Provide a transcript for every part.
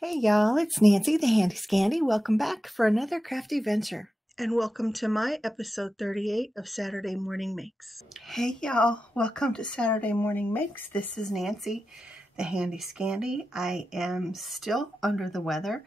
Hey y'all, it's Nancy the Handi Scandi. Welcome back for another crafty venture. And welcome to my episode 38 of Saturday Morning Makes. Hey y'all, welcome to Saturday Morning Makes. This is Nancy the Handi Scandi. I am still under the weather.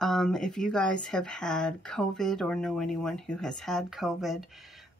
Um, if you guys have had COVID or know anyone who has had COVID,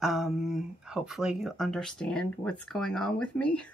um, hopefully you understand what's going on with me.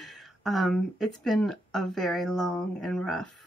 um, it's been a very long and rough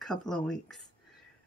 couple of weeks.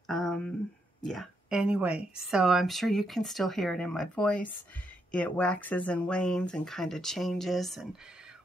Um, yeah, anyway, so I'm sure you can still hear it in my voice. It waxes and wanes and kind of changes and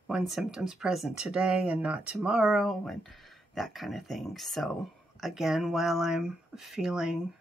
one symptom's present today and not tomorrow and that kind of thing. So again, while I'm feeling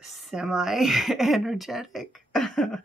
semi-energetic,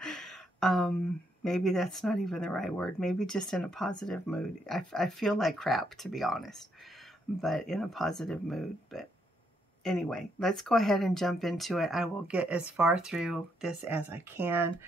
um, maybe that's not even the right word, maybe just in a positive mood. I, I feel like crap, to be honest but in a positive mood. But anyway, let's go ahead and jump into it. I will get as far through this as I can.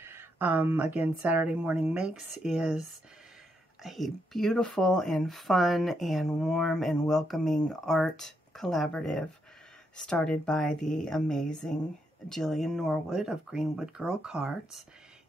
Um, again, Saturday Morning Makes is a beautiful and fun and warm and welcoming art collaborative started by the amazing Jillian Norwood of Greenwood Girl Cards.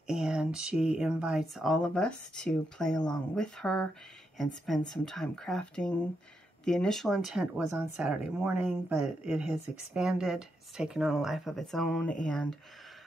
And she invites all of us to play along with her and spend some time crafting the initial intent was on Saturday morning, but it has expanded. It's taken on a life of its own, and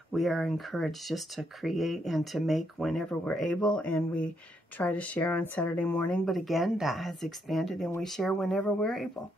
we are encouraged just to create and to make whenever we're able, and we try to share on Saturday morning, but again, that has expanded, and we share whenever we're able.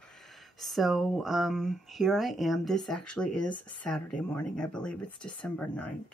So um, here I am. This actually is Saturday morning. I believe it's December 9th,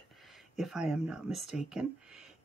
if I am not mistaken.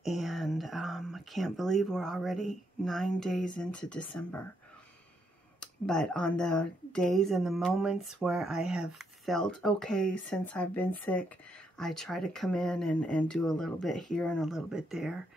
And um, I can't believe we're already nine days into December. But on the days and the moments where I have felt okay since I've been sick, I try to come in and, and do a little bit here and a little bit there.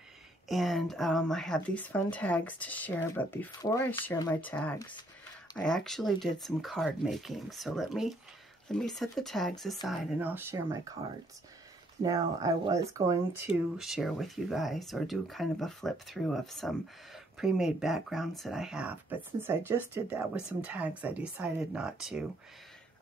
And um, I have these fun tags to share, but before I share my tags, I actually did some card making. So let me, let me set the tags aside and I'll share my cards. Now, I was going to share with you guys or do kind of a flip through of some pre-made backgrounds that I have. But since I just did that with some tags, I decided not to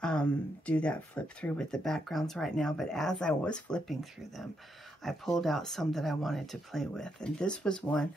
um, do that flip through with the backgrounds right now. But as I was flipping through them, I pulled out some that I wanted to play with. And this was one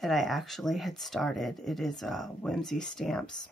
that I actually had started. It is a Whimsy Stamps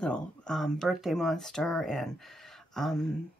little um, birthday monster. And um,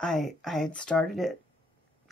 I, I had started it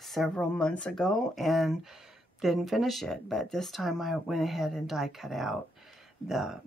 several months ago and didn't finish it, but this time I went ahead and die cut out the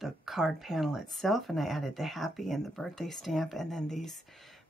the card panel itself and I added the happy and the birthday stamp and then these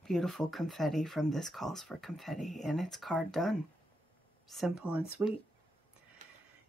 beautiful confetti from This Calls for Confetti and it's card done. Simple and sweet.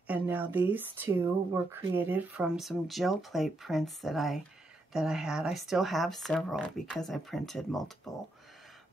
And now these two were created from some gel plate prints that I that I had. I still have several because I printed multiple.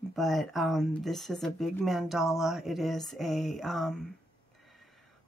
But um, this is a big mandala. It is a um,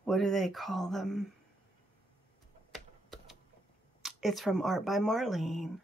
what do they call them? It's from Art by Marlene.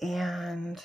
And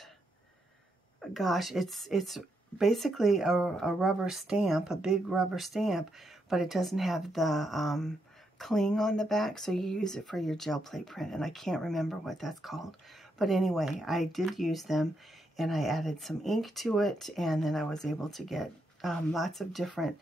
gosh, it's it's basically a, a rubber stamp, a big rubber stamp, but it doesn't have the um, cling on the back, so you use it for your gel plate print, and I can't remember what that's called. But anyway, I did use them, and I added some ink to it, and then I was able to get um, lots of different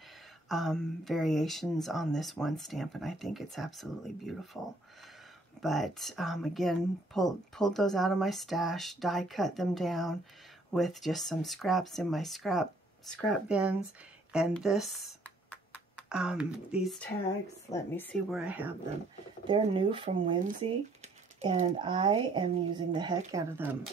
um, variations on this one stamp, and I think it's absolutely beautiful. But um, again, pulled, pulled those out of my stash, die cut them down with just some scraps in my scrap scrap bins. And this, um, these tags, let me see where I have them. They're new from Whimsy, and I am using the heck out of them.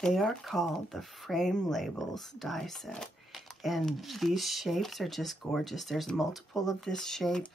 They are called the Frame Labels die set. And these shapes are just gorgeous. There's multiple of this shape,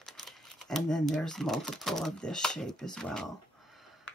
and then there's multiple of this shape as well.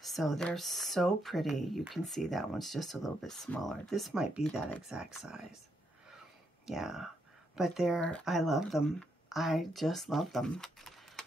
So they're so pretty. You can see that one's just a little bit smaller. This might be that exact size. Yeah, but they're, I love them. I just love them.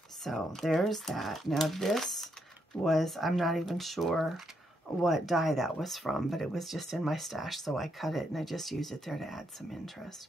So there's that. Now this was, I'm not even sure what die that was from, but it was just in my stash, so I cut it and I just used it there to add some interest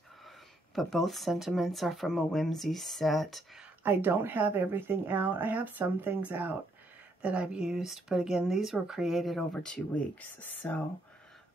but both sentiments are from a whimsy set. I don't have everything out. I have some things out that I've used, but again, these were created over two weeks, so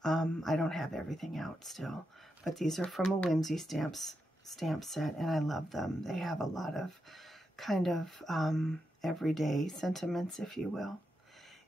Um, I don't have everything out still, but these are from a Whimsy stamps stamp set, and I love them. They have a lot of kind of um, everyday sentiments, if you will.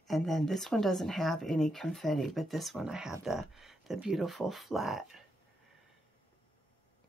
And then this one doesn't have any confetti, but this one I have the, the beautiful flat,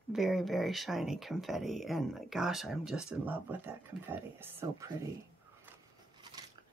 very, very shiny confetti. And gosh, I'm just in love with that confetti. It's so pretty.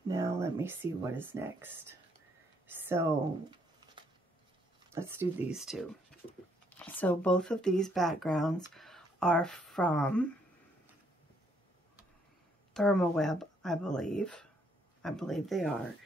Now let me see what is next. So let's do these two. So both of these backgrounds are from Therm O Web, I believe. I believe they are.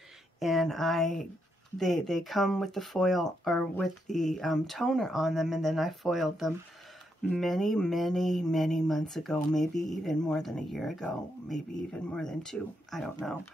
And I they they come with the foil or with the um, toner on them and then I foiled them many, many, many months ago, maybe even more than a year ago, maybe even more than two, I don't know.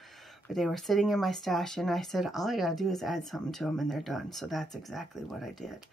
But they were sitting in my stash and I said, all I gotta do is add something to them and they're done. So that's exactly what I did.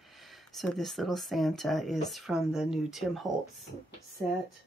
So this little Santa is from the new Tim Holtz set.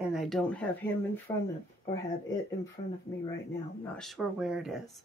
And I don't have him in front of, or have it in front of me right now. I'm not sure where it is.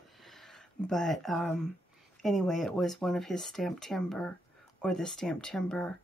But um, anyway, it was one of his Stamptember, or the Stamptember.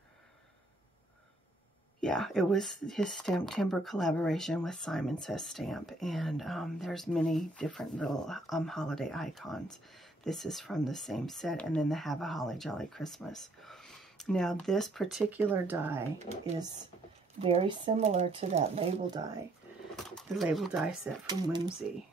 Yeah, it was his Stamptember collaboration with Simon Says Stamp. And um, there's many different little um, holiday icons. This is from the same set. And then the Have a Holly Jolly Christmas. Now, this particular die is very similar to that label die, the label die set from Whimsy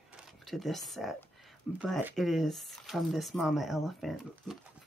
to this set, but it is from this Mama Elephant.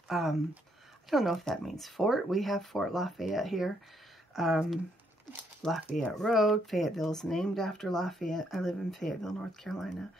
Um, I don't know if that means Fort. We have Fort Lafayette here. Um, Lafayette Road. Fayetteville is named after Lafayette. I live in Fayetteville, North Carolina.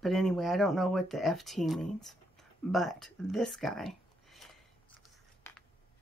But anyway, I don't know what the FT means. But this guy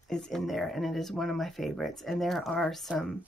is in there, and it is one of my favorites. And there are some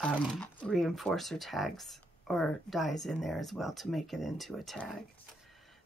um, reinforcer tags or dies in there as well to make it into a tag.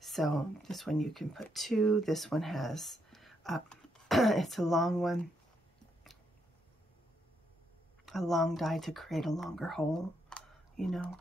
So this one you can put two. This one has, uh, it's a long one, a long die to create a longer hole, you know.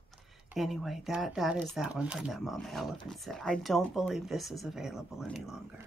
Anyway, that, that is that one from that Mama Elephant set. I don't believe this is available any longer.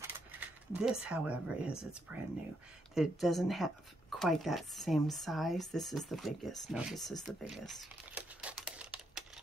This, however, is, it's brand new. It doesn't have quite that same size. This is the biggest. No, this is the biggest.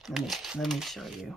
Let me, let me show you.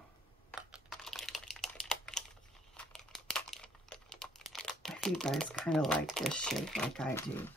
If you guys kind of like this shape like I do,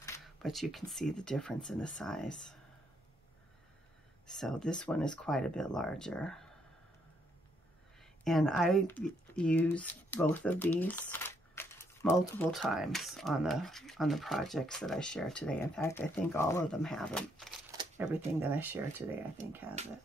but you can see the difference in the size. So this one is quite a bit larger. And I use both of these multiple times on the on the projects that I share today. In fact, I think all of them have it. Everything that I share today, I think, has it.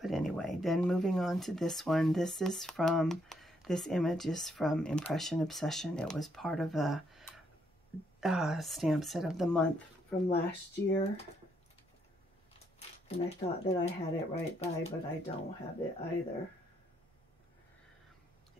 But anyway, then moving on to this one. This is from, this image is from Impression Obsession. It was part of a, a stamp set of the month from last year. And I thought that I had it right by, but I don't have it either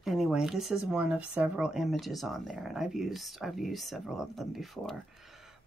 anyway, this is one of several images on there, and I've used I've used several of them before,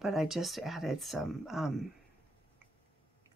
but I just added some um,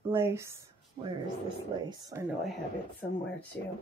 lace. Where is this lace? I know I have it somewhere too,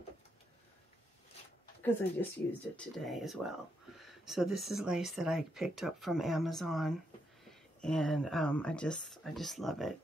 because I just used it today as well. So this is lace that I picked up from Amazon, and um, I just I just love it.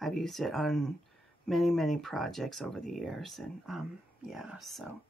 I've used it on many many projects over the years, and um, yeah, so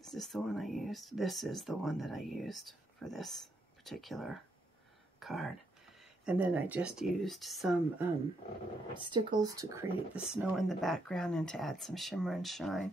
is this the one I used? This is the one that I used for this particular card. And then I just used some um, stickles to create the snow in the background and to add some shimmer and shine.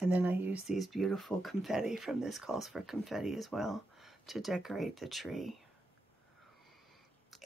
And then I used these beautiful confetti from this calls for confetti as well to decorate the tree.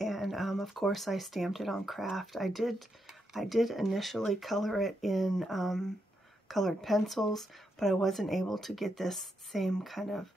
And um, of course I stamped it on kraft. I did I did initially color it in um, colored pencils, but I wasn't able to get this same kind of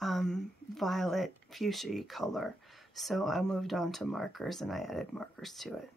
um, violet fuchsia color. So I moved on to markers and I added markers to it.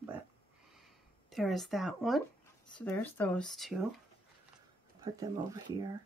But there is that one. So there's those two. Put them over here.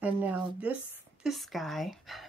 And now this this guy,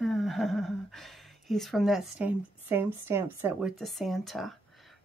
he's from that same, same stamp set with the Santa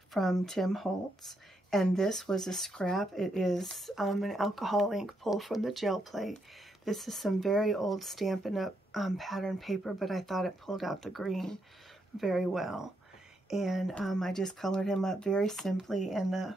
from Tim Holtz. And this was a scrap. It is um, an alcohol ink pull from the gel plate. This is some very old Stampin' Up! Um, pattern paper, but I thought it pulled out the green very well. And um, I just colored him up very simply, and the,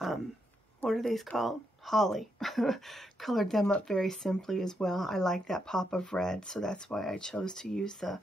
um, what are these called? Holly. colored them up very simply as well. I like that pop of red, so that's why I chose to use the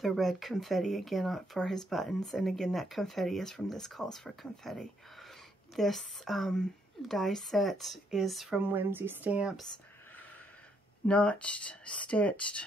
the red confetti again for his buttons. And again, that confetti is from This Calls for Confetti. This um, die set is from Whimsy Stamps. Notched, stitched,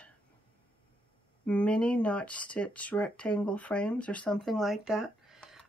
mini notch stitch rectangle frames or something like that.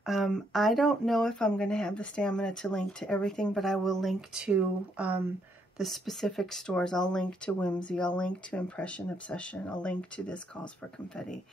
Um, I don't know if I'm going to have the stamina to link to everything, but I will link to um, the specific stores. I'll link to Whimsy. I'll link to Impression Obsession. I'll link to This Calls for Confetti.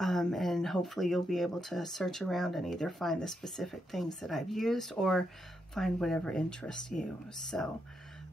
Um, and hopefully you'll be able to search around and either find the specific things that I've used or find whatever interests you. So,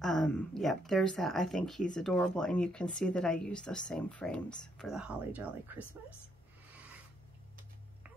um, yeah, there's that. I think he's adorable, and you can see that I use those same frames for the Holly Jolly Christmas.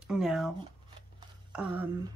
Now, um,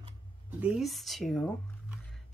these two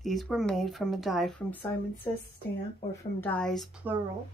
these were made from a die from Simon Says Stamp or from Dies Plural.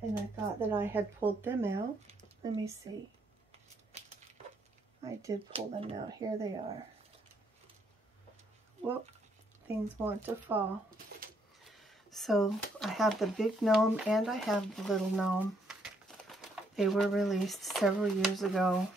And I thought that I had pulled them out. Let me see. I did pull them out. Here they are. Whoop, things want to fall. So I have the big gnome and I have the little gnome. They were released several years ago.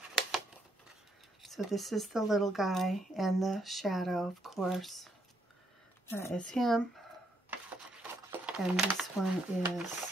So this is the little guy and the shadow, of course. That is him. And this one is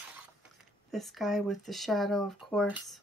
this guy with the shadow, of course.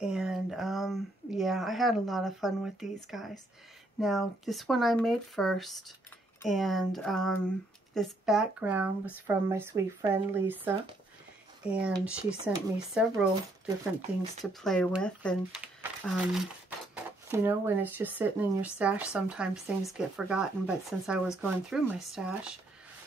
And, um, yeah, I had a lot of fun with these guys. Now, this one I made first. And um, this background was from my sweet friend Lisa. And she sent me several different things to play with. And um, you know, when it's just sitting in your stash, sometimes things get forgotten. But since I was going through my stash,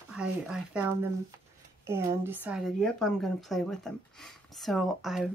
I, I found them and decided, yep, I'm going to play with them. So I,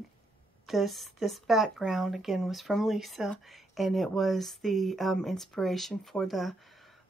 this, this background, again, was from Lisa, and it was the um, inspiration for the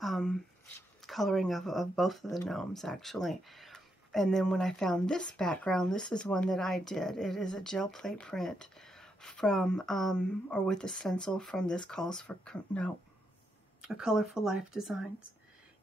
um, coloring of, of both of the gnomes, actually. And then when I found this background, this is one that I did. It is a gel plate print from, um, or with a stencil from this calls for, no, a Colorful Life Designs.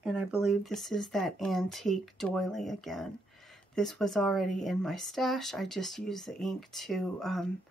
And I believe this is that antique doily again. This was already in my stash. I just used the ink to, um,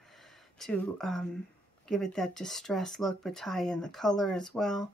to um, give it that distressed look, but tie in the color as well.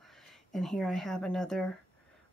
And here I have another,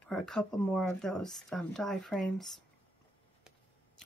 or a couple more of those um, die frames.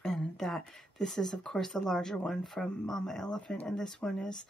And that, this is of course the larger one from Mama Elephant, and this one is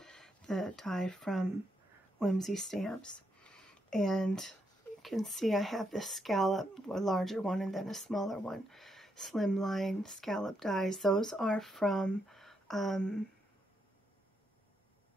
the die from Whimsy Stamps. And you can see I have this scallop, a larger one, and then a smaller one. Slimline scallop dies. Those are from, um,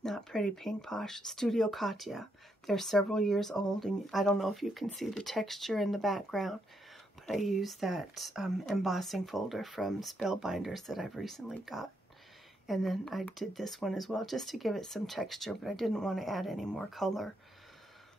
not Pretty Pink Posh, Studio Katia. They're several years old, and I don't know if you can see the texture in the background, but I used that um, embossing folder from Spellbinders that I've recently got. And then I did this one as well just to give it some texture, but I didn't want to add any more color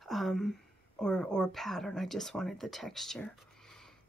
um, or, or pattern. I just wanted the texture.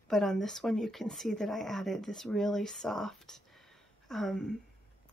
But on this one, you can see that I added this really soft, um,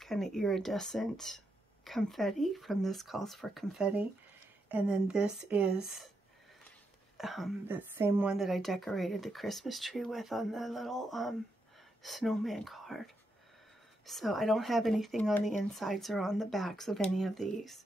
kind of iridescent confetti from This Calls for Confetti. And then this is um, the same one that I decorated the Christmas tree with on the little um, snowman card. So I don't have anything on the insides or on the backs of any of these,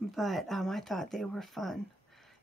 but um, I thought they were fun.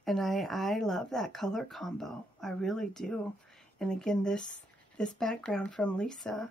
And I, I love that color combo. I really do. And again, this, this background from Lisa,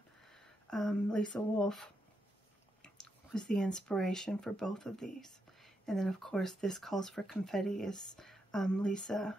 um, Lisa Wolf, was the inspiration for both of these. And then, of course, this calls for confetti is um, Lisa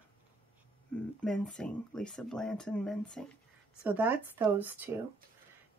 Mensing, Lisa Blanton Mensing. So that's those two.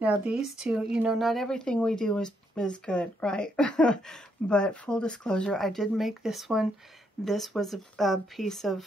Now these two, you know, not everything we do is, is good, right? but full disclosure, I did make this one. This was a, a piece of,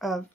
of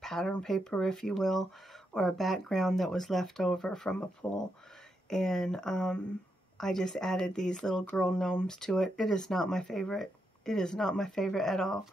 pattern paper, if you will, or a background that was left over from a pull. And um, I just added these little girl gnomes to it. It is not my favorite. It is not my favorite at all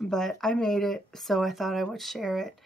but I made it, so I thought I would share it.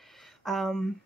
Um,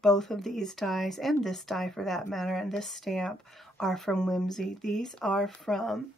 both of these dies, and this die for that matter, and this stamp are from Whimsy. These are from,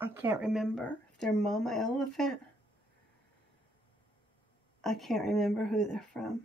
I can't remember if they're Mama Elephant. I can't remember who they're from,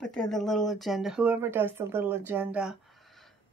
but they're the little agenda. Whoever does the little agenda,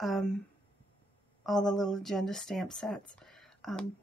um, all the little agenda stamp sets. Um,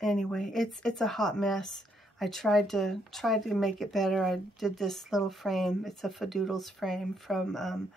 anyway, it's it's a hot mess. I tried to tried to make it better. I did this little frame. It's a Fadoodles frame from um,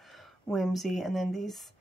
Whimsy, and then these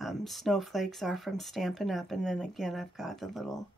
um, snowflakes are from Stampin' Up. And then again, I've got the little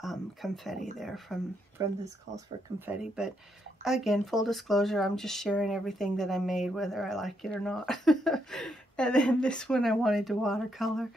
um, confetti there from from this calls for confetti. But again, full disclosure, I'm just sharing everything that I made, whether I like it or not. and then this one I wanted to watercolor.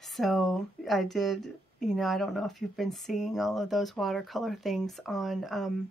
So I did, you know, I don't know if you've been seeing all of those watercolor things on um,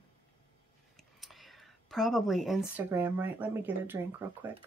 probably Instagram, right? Let me get a drink real quick.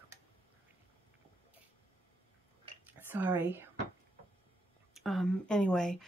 Sorry. Um, anyway,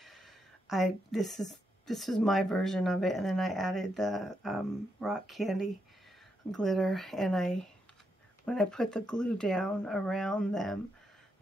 I this is this is my version of it, and then I added the um, rock candy glitter, and I when I put the glue down around them,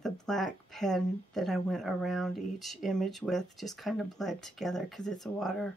the black pen that I went around each image with just kind of bled together because it's a water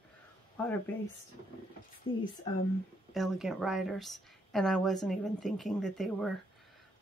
water based. It's these um, Elegant Writers, and I wasn't even thinking that they were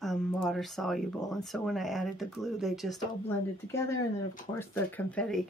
um, water soluble. And so when I added the glue, they just all blended together. And then of course the confetti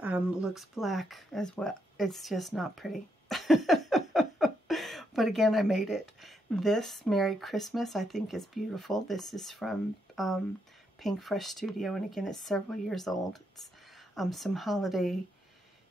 um, looks black as well. It's just not pretty. but again, I made it. This Merry Christmas, I think is beautiful. This is from um, Pinkfresh Studio. And again, it's several years old. It's um, some holiday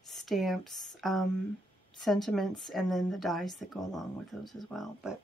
stamps, um, sentiments, and then the dies that go along with those as well. But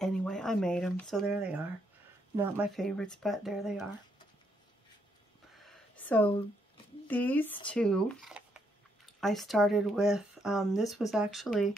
anyway, I made them, so there they are. Not my favorites, but there they are. So these two, I started with, um, this was actually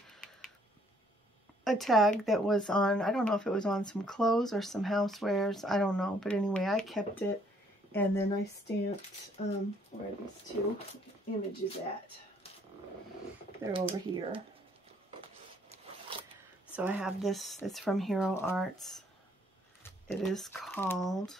a tag that was on, I don't know if it was on some clothes or some housewares, I don't know, but anyway, I kept it, and then I stamped, um, where are these two images at? They're over here. So I have this, it's from Hero Arts. It is called,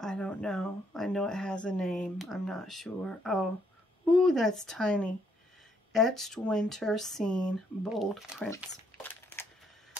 I don't know. I know it has a name. I'm not sure. Oh, ooh, that's tiny. Etched Winter Scene Bold Prints.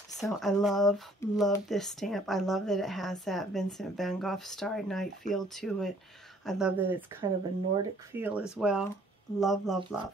So I love, love this stamp. I love that it has that Vincent van Gogh Starry Night feel to it. I love that it's kind of a Nordic feel as well. Love, love, love.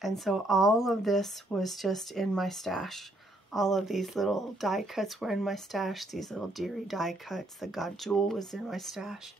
And so all of this was just in my stash. All of these little die cuts were in my stash. These little Deary die cuts. The God Jul was in my stash.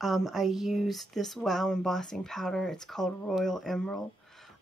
Um, I used this Wow embossing powder. It's called Royal Emerald.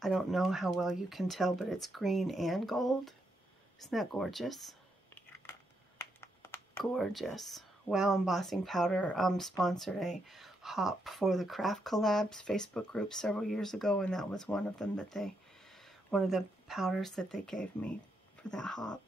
I don't know how well you can tell, but it's green and gold. Isn't that gorgeous? Gorgeous. Wow embossing powder um, sponsored a hop for the craft collabs Facebook group several years ago, and that was one of them that they, one of the powders that they gave me for that hop.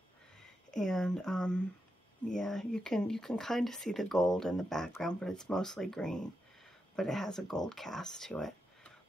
And um, yeah, you can you can kind of see the gold in the background, but it's mostly green, but it has a gold cast to it.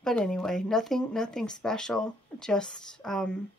But anyway, nothing nothing special, just um,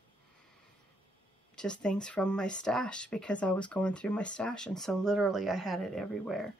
just things from my stash because I was going through my stash, and so literally I had it everywhere.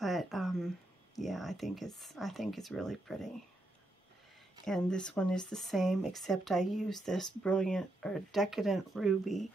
But um, yeah, I think it's I think it's really pretty. And this one is the same, except I use this brilliant or decadent ruby.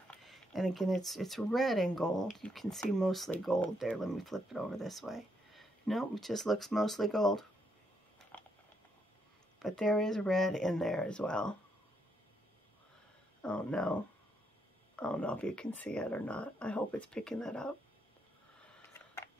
And again, it's it's red and gold. You can see mostly gold there. Let me flip it over this way. Nope, it just looks mostly gold. But there is red in there as well. Oh no. I don't know if you can see it or not. I hope it's picking that up.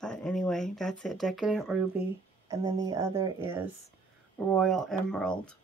But anyway, that's it. Decadent Ruby. And then the other is Royal Emerald.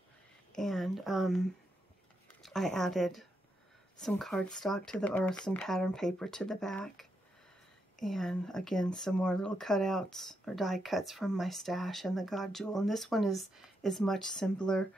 And um, I added some cardstock to the, or some pattern paper to the back. And again, some more little cutouts or die cuts from my stash and the God Jul. And this one is, is much simpler.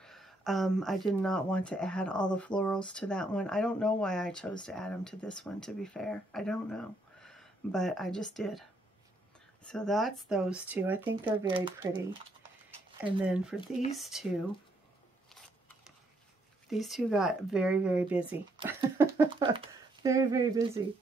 Um, I did not want to add all the florals to that one. I don't know why I chose to add them to this one, to be fair. I don't know. But I just did. So that's those two. I think they're very pretty. And then for these two, these two got very, very busy. very, very busy.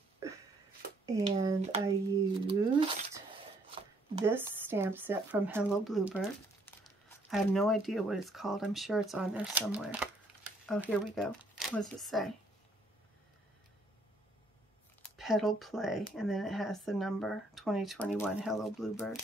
And I used this stamp set from Hello Bluebird. I have no idea what it's called. I'm sure it's on there somewhere. Oh, here we go. What does it say? Petal Play, and then it has the number 2021 Hello Bluebird.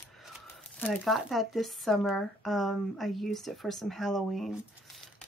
And I got that this summer. Um, I used it for some Halloween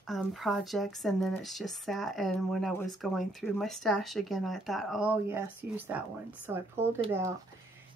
um, projects, and then it's just sat. And when I was going through my stash again, I thought, oh yes, use that one. So I pulled it out,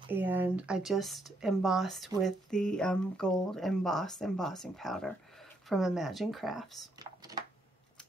and I just embossed with the um, gold embossed embossing powder from Imagine Crafts.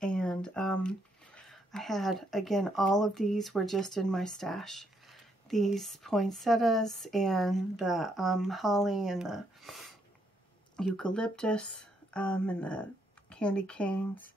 And um, I had, again, all of these were just in my stash. These poinsettias and the um, holly and the eucalyptus um, and the candy canes.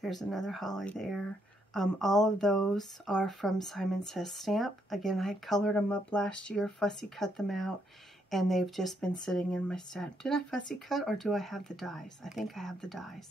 There's another holly there. Um, all of those are from Simon Says Stamp. Again, I colored them up last year, fussy cut them out, and they've just been sitting in my stash. Did I fussy cut or do I have the dies? I think I have the dies.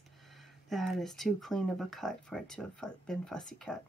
That is too clean of a cut for it to have been fussy cut.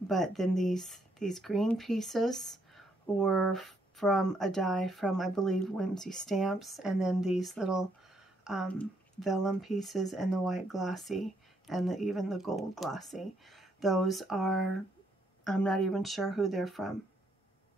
But then these, these green pieces were from a die from, I believe, Whimsy Stamps, and then these little um, vellum pieces and the white glossy and the, even the gold glossy. Those are, I'm not even sure who they're from,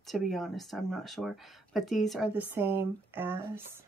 to be honest, I'm not sure. But these are the same as,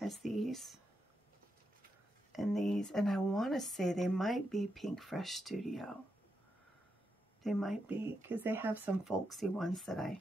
as these and these. And I want to say they might be Pinkfresh Studio. They might be, because they have some folksy ones that I,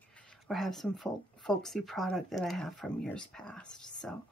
or have some folk, folksy product that I have from years past. So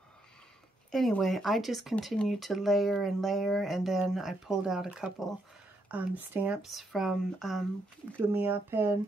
anyway, I just continued to layer and layer, and then I pulled out a couple um, stamps from um, Gummiapan.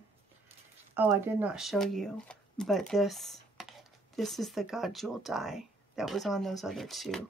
Oh, I did not show you, but this, this is the God Jul die that was on those other two.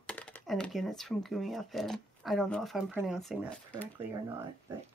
And again, it's from Gummiapan. I don't know if I'm pronouncing that correctly or not, but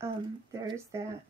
um, there's that.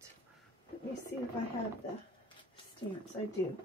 Let me see if I have the stamps. I do.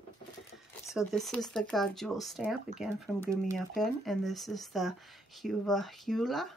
So this is the God Jul stamp, again from Gummiapan, and this is the Huva Hula,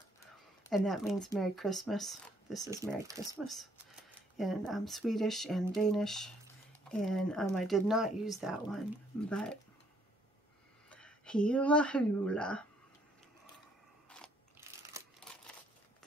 and that means Merry Christmas. This is Merry Christmas in um, Swedish and Danish. And um, I did not use that one, but Hula Hula.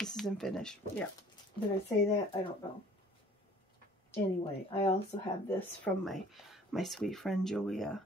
This is in Finnish. Yeah. Did I say that? I don't know. Anyway, I also have this from my, my sweet friend Julia.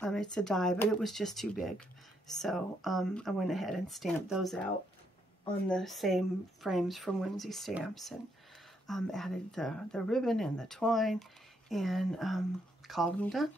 Um, it's a die, but it was just too big. So um, I went ahead and stamped those out on the same frames from Whimsy Stamps and um, added the, the ribbon and the twine and um, called them done.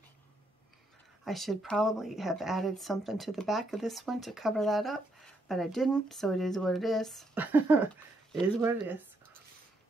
I should probably have added something to the back of this one to cover that up, but I didn't, so it is what it is. it is what it is.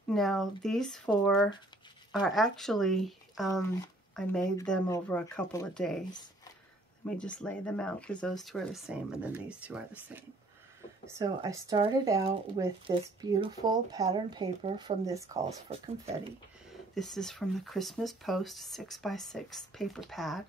Now, these four are actually, um, I made them over a couple of days. Let me just lay them out because those two are the same, and then these two are the same. So I started out with this beautiful pattern paper from This Calls for Confetti. This is from the Christmas Post 6x6 paper pad.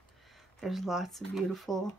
There's lots of beautiful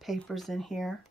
papers in here.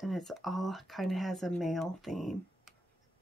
And it's all kind of has a male theme.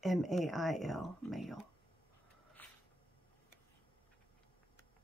M-A-I-L, male.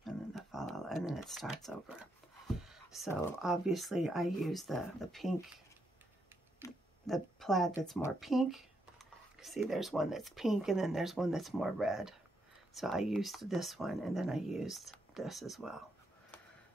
And then the follow, and then it starts over. So obviously I use the, the pink the plaid that's more pink. See, there's one that's pink and then there's one that's more red. So I used this one and then I used this as well.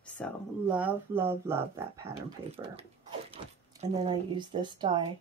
So love, love, love that pattern paper. And then I used this die,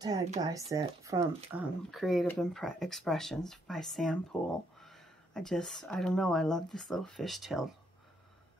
tag die set from um, Creative Impre Expressions by Sam Poole. I just, I don't know, I love this little fishtail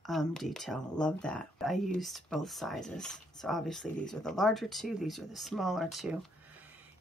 um, detail. Love that. I used both sizes. So obviously these are the larger two. These are the smaller two.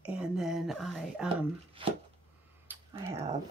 And then I, um, I have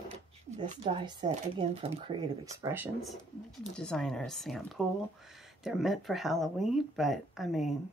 this die set again from Creative Expressions. The designer is Sam Poole. They're meant for Halloween, but I mean,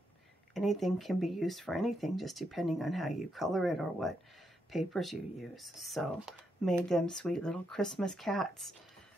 anything can be used for anything just depending on how you color it or what papers you use. So made them sweet little Christmas cats.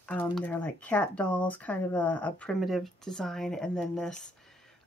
Um, they're like cat dolls, kind of a, a primitive design. And then this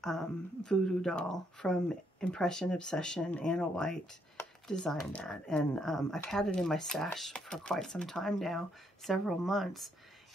um, voodoo doll from Impression Obsession, Anna White designed that. And um, I've had it in my stash for quite some time now, several months.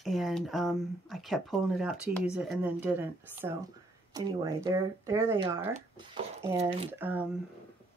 And um, I kept pulling it out to use it and then didn't. So anyway, there, there they are. And um,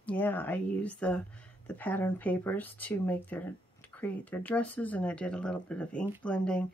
yeah, I use the, the pattern papers to make their, create their dresses. And I did a little bit of ink blending.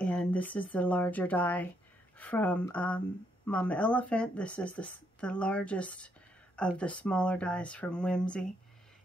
And this is the larger die from um, Mama Elephant. This is the, the largest of the smaller dies from Whimsy.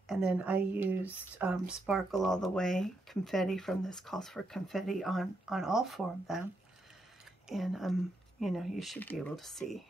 And then I used um, Sparkle All the Way confetti from this calls for confetti on, on all four of them. And, um, you know, you should be able to see.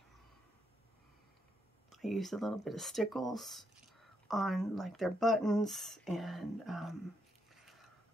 I used a little bit of stickles on like their buttons and um,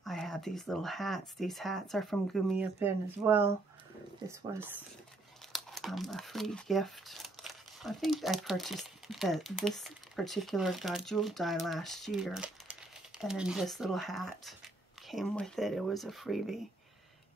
I have these little hats. These hats are from Gummiapan as well. This was um, a free gift. I think I purchased that this particular God Jul die last year. And then this little hat came with it. It was a freebie.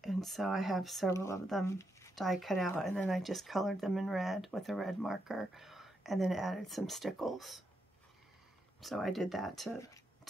And so I have several of them die cut out. And then I just colored them in red with a red marker. And then added some stickles. So I did that to,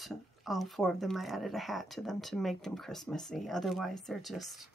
to all four of them. I added a hat to them to make them Christmassy. Otherwise, they're just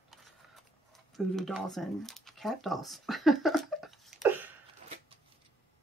voodoo dolls and cat dolls.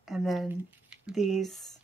and then these,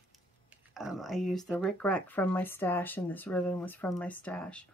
um, I used the Rick Rack from my stash, and this ribbon was from my stash.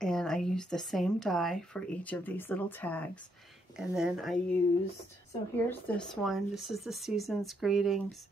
And I used the same die for each of these little tags. And then I used, so here's this one. This is the Season's Greetings.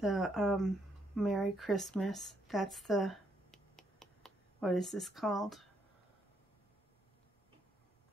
The um, Merry Christmas. That's the, what is this called?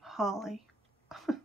Holly.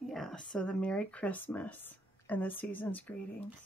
yeah, so the Merry Christmas and the Season's Greetings.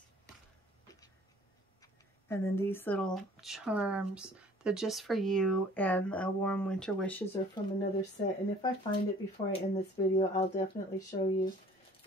And then these little charms, they're just for you, and the Warm Winter Wishes are from another set. And if I find it before I end this video, I'll definitely show you.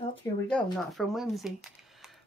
Oh, here we go, not from Whimsy,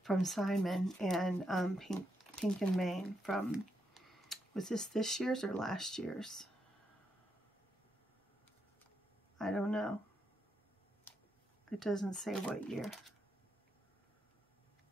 from Simon, and um, Pink, Pink and Main from, was this this year's or last year's? I don't know. It doesn't say what year.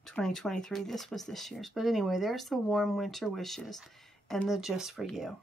2023. This was this year's. But anyway, there's the Warm Winter Wishes and the Just For You.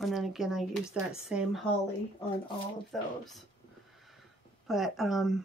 And then again, I use that same holly on all of those. But um,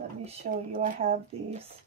let me show you. I have these.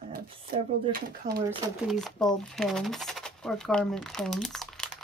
I have several different colors of these bulb pins or garment pins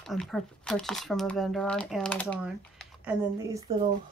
um, purchased from a vendor on Amazon. And then these little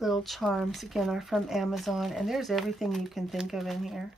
little charms, again, are from Amazon. And there's everything you can think of in here.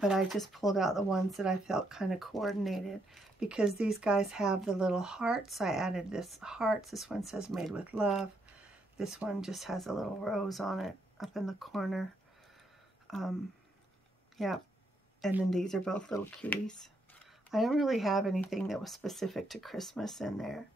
But I just pulled out the ones that I felt kind of coordinated. Because these guys have the little hearts. I added this hearts. This one says made with love. This one just has a little rose on it up in the corner. Um, yeah. And then these are both little cuties. I don't really have anything that was specific to Christmas in there.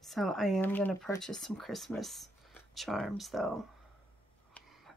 So I am going to purchase some Christmas charms though.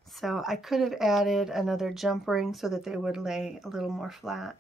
So I could have added another jump ring so that they would lay a little more flat.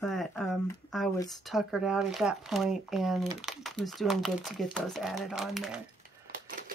But um, I was tuckered out at that point and was doing good to get those added on there.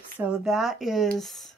So that is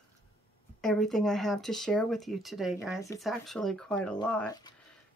everything I have to share with you today, guys. It's actually quite a lot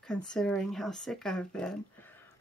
considering how sick I've been.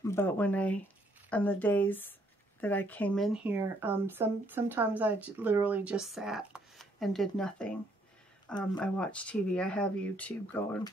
But when I, on the days that I came in here. Um, some Sometimes I literally just sat and did nothing. Um, I watch TV. I have YouTube going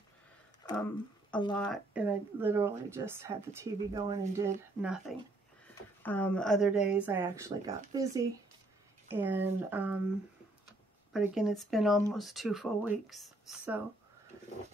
um, a lot, and I literally just had the TV going and did nothing. Um, other days I actually got busy, and um, but again, it's been almost two full weeks. So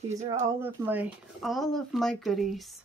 these are all of my all of my goodies.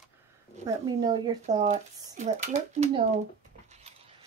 Let me know your thoughts. Let let me know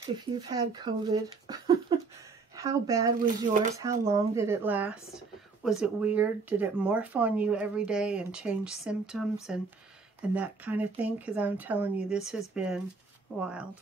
if you've had COVID, how bad was yours? How long did it last? Was it weird? Did it morph on you every day and change symptoms and, and that kind of thing? Because I'm telling you, this has been wild.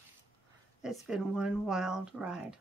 It's been one wild ride.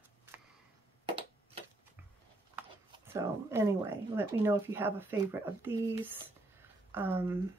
So anyway, let me know if you have a favorite of these. Um,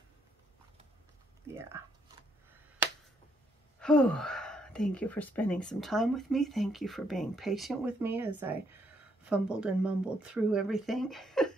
yeah. Whew. Thank you for spending some time with me. Thank you for being patient with me as I fumbled and mumbled through everything.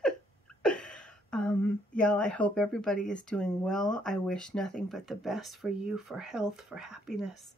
Um, y'all, I hope everybody is doing well. I wish nothing but the best for you, for health, for happiness.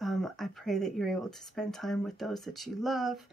Um, I pray that you're able to spend time with those that you love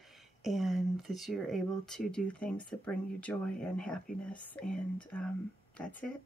and that you're able to do things that bring you joy and happiness. And um, that's it.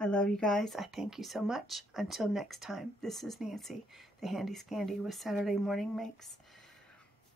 I love you guys. I thank you so much. Until next time, this is Nancy, the Handi Scandi with Saturday Morning Makes.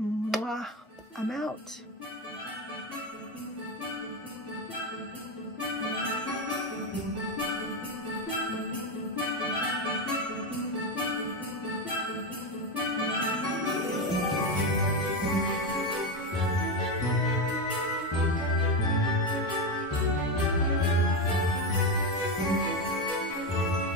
Mwah. I'm out.